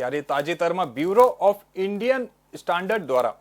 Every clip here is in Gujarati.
ત્યારે તાજેતરમાં બ્યુરો ઓફ ઇન્ડિયન સ્ટાન્ડર્ડ દ્વારા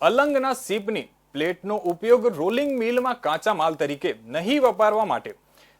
અલંગના સીપની પ્લેટનો ઉપયોગ રોલિંગ મિલમાં કાચા માલ તરીકે નહીં વપારવા માટે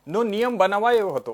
નો નિયમ બનાવાયો હતો.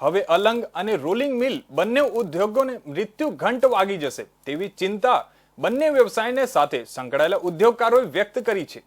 હવે અલંગ અને રોલિંગ મિલ બંને ઉદ્યોગોને મૃત્યુ ઘંટ વાગી જશે તેવી ચિંતા બંને વ્યવસાયને સાથે સંકળાયેલા ઉદ્યોગકારોએ વ્યક્ત કરી છે.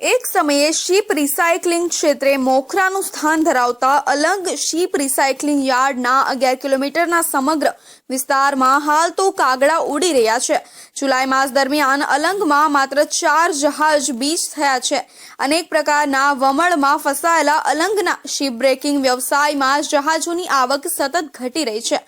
એક સમયે શીપ રિસાયકલિંગ ક્ષેત્રે મોખરાનું સ્થાન ધરાવતા અલંગ શીપ રિસાયકલિંગ યાર્ડના અગિયાર કિલોમીટરના સમગ્ર વિસ્તારમાં હાલ તો કાગડા ઉડી રહ્યા છે. જુલાઈ માસ દરમિયાન અલંગમાં માત્ર ચાર જહાજ બીચ થયા છે. અનેક પ્રકારના વમળમાં ફસાયેલા અલંગના શીપ બ્રેકિંગ વ્યવસાયમાં જહાજોની આવક સતત ઘટી રહી છે.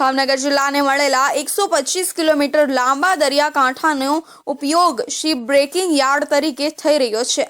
ભાવનગર જિલ્લાને મળેલા એકસો પચીસ કિલોમીટર લાંબા દરિયાકાંઠાનો ઉપયોગ શિપ બ્રેકિંગ યાર્ડ તરીકે થઈ રહ્યો છે.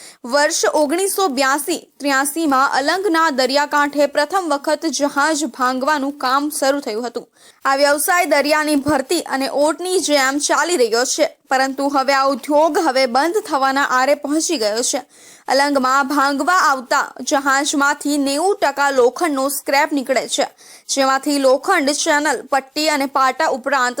વર્ષ ઓગણીસો બ્યાસી ત્ર્યાસીમાં અલંગના દરિયાકાંઠે પ્રથમ વખત જહાજ ભાંગવાનું કામ શરૂ થયું હતું. આ વ્યવસાય દરિયાની ભરતી અને ઓટની જેમ ચાલી રહ્યો છે. પરંતુ હવે આ ઉદ્યોગ હવે બંધ થવાના આરે પહોંચી ગયો છે. અલંગમાં ભાંગવા આવતા જહાજમાંથી નેવું ટકા લોખંડનો સ્ક્રેપ નીકળે છે. જેમાંથી લોખંડ, ચેનલ, પટ્ટી અને પાટા ઉપરાંત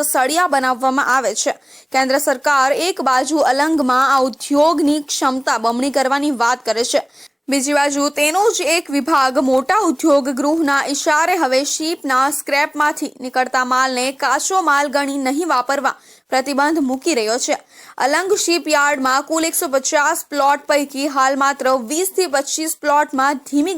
સળિયા બનાવવામાં આવે છે. કેન્દ્ર સરકાર એક બાજુ અલંગમાં આ ઉદ્યોગની ક્ષમતા બમણી કરવાની વાત કરે છે. બીજી બાજુ તેનો જ એક વિભાગ મોટા ઉદ્યોગ ગૃહના ઇશારે હવે શીપના સ્ક્રેપમાંથી નીકળતા માલને કાચો માલ ગણી નહીં વાપરવા પ્રતિબંધ મૂકી રહ્યો છે અલંગ શિપયાર્ડમાં કુલ એકસો પચાસ પ્લોટ પૈકી હાલ માત્ર વીસ થી પચીસ પ્લોટમાં ધીમી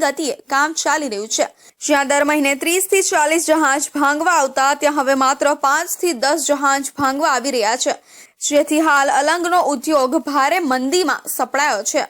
ગતિએ કામ ચાલી રહ્યું છે જ્યાં દર મહિને ત્રીસ થી ચાલીસ જહાજ ભાંગવા આવતા ત્યાં હવે માત્ર પાંચ થી દસ જહાજ ભાંગવા આવી રહ્યા છે જેથી હાલ અલંગનો ઉદ્યોગ ભારે મંદીમાં સપડાયો છે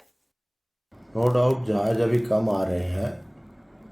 नो डाउट जहाज अभी कम आ रहे हैं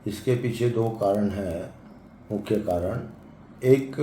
इसके पीछे दो कारण हैं मुख्य कारण एक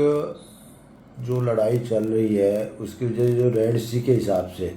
जो लड़ाई चल रही है, उसकी वजह जो रेड सी के हिसाब से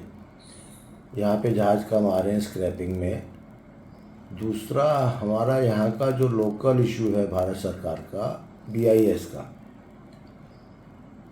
यहाँ पे जहाज़ कम आ रहे हैं स्क्रैपिंग में। दूसरा, हमारा यहाँ का जो लोकल इशू है भारत सरकार का बीआईएस का,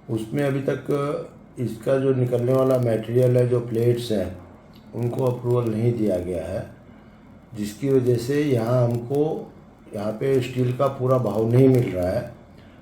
उसमें अभी तक इसका जो निकलने वाला मटेरियल है, जो प्लेट्स हैं, उनको अप्रूवल नहीं दिया गया है, जिसकी वजह से यहाँ हमको, यहाँ पे स्टील का पूरा भाव नहीं मिल रहा है,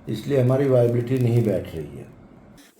इसलिए हमारी वायबिलिटी नहीं बैठ रही है।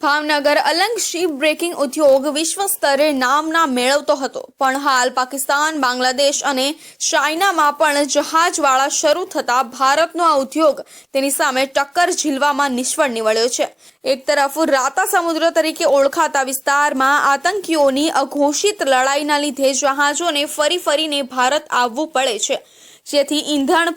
ભાવનગર અલંગ શીપ બ્રેકિંગ ઉદ્યોગ વિશ્વ સ્તરે નામના મેળવતો હતો. પણ હાલ પાકિસ્તાન, બાંગ્લાદેશ અને ચાઇનામાં પણ જહાજવાળા શરૂ થતા ભારતનો આ ઉદ્યોગ તેની સામે ટક્કર ઝીલવામાં નિષ્ફળ નીવડ્યો છે. એક તરફ રાતા સમુદ્ર તરીકે ઓળખાતા વિસ્તારમાં આતંકીઓની અઘોષિત લડાઈના લીધે જહાજોને ફરી ફરીને ભારત આવવું પડે છે. જેથી ઈંધણ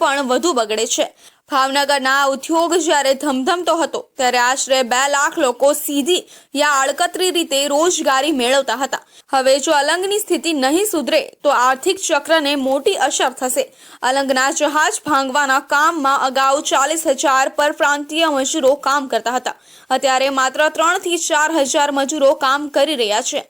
પણ વધુ બગડે છે. ભાવનગરના ઉદ્યોગ જ્યારે ધમધમતો હતો, ત્યારે આશરે બે લાખ લોકો સીધી યા આડકતરી રીતે રોજગારી મેળવતા હતા. હવે જો અલંગની સ્થિતિ નહીં સુધરે, તો આર્થિક ચક્રને મોટી અસર થશે. અલંગના જહાજ ભાંગવાના કામમાં અગાઉ ચાલીસ હજાર પરપ્રાંતીય મજૂરો કામ કરતા હતા. અત્યારે માત્ર ત્રણથી ચાર હજાર મજૂરો કામ કરી રહ્યા છે.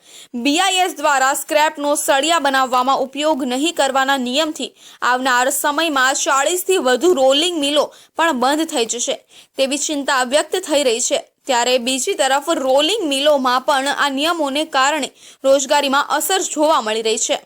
બીઆઈએસ દ્વારા સ્ક્રેપનો સળિયા બનાવવામાં ઉપયોગ નહીં કરવાના નિયમથી આવનાર સમયમાં ચાળીસથી વધુ રોલિંગ મિલો પણ બંધ થઈ જશે તેવી ચિંતા વ્યક્ત થઈ રહી છે ત્યારે બીજી તરફ રોલિંગ મિલોમાં પણ આ નિયમોને કારણે રોજગારીમાં અસર જોવા મળી રહી છે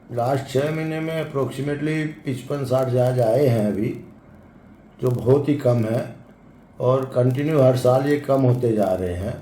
लास्ट छः महीने में अप्रोक्सीमेटली पचपन साठ जहाज आए हैं अभी जो बहुत ही कम है और कंटिन्यू हर साल ये कम होते जा रहे हैं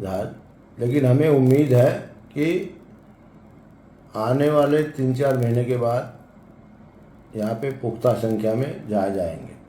जहाज लेकिन हमें उम्मीद है कि आने वाले तीन चार महीने के बाद यहाँ पे पुख्ता संख्या में जाए जाएँगे।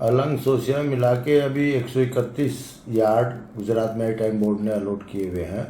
अलंग सोसिया मिला के अभी 131 यार्ड गुजरात मेरी टाइम बोर्ड ने अलॉट किए हुए हैं।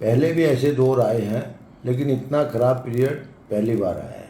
पहले भी ऐसे दौर आए हैं, लेकिन इतना खराब पीरियड पहली बार आया है।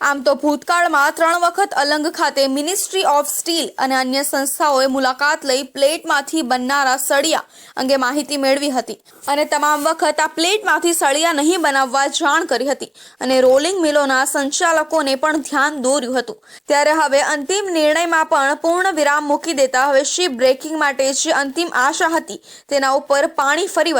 આમ તો ભૂતકાળમાં ત્રણ વખત અલંગ ખાતે મિનિસ્ટ્રી ઓફ સ્ટીલ અને અન્ય સંસ્થાઓએ મુલાકાત લઈ પ્લેટમાંથી બનનારા સળિયા અંગે માહિતી મેળવી હતી. અને તમામ વખત આ પ્લેટમાંથી સળિયા નહીં બનાવવા જાણ કરી હતી. અને રોલિંગ મિલોના સંચાલકોને પણ ધ્યાન દોર્યું હતું. ત્યારે હવે અંતિમ નિર્ણયમાં પણ પૂર્ણ વિરામ મૂકી દેતા હવે શિપ બ્રેકિંગ માટે જે અંતિમ આશા હતી તેના ઉપર પાણી ફરી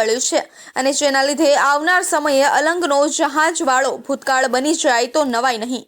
વળ્યું છે. અને જેના લીધે આવનાર સમયે અલંગનો જહાજવાળો ભૂતકાળ બની જાય તો નવાય નહીં.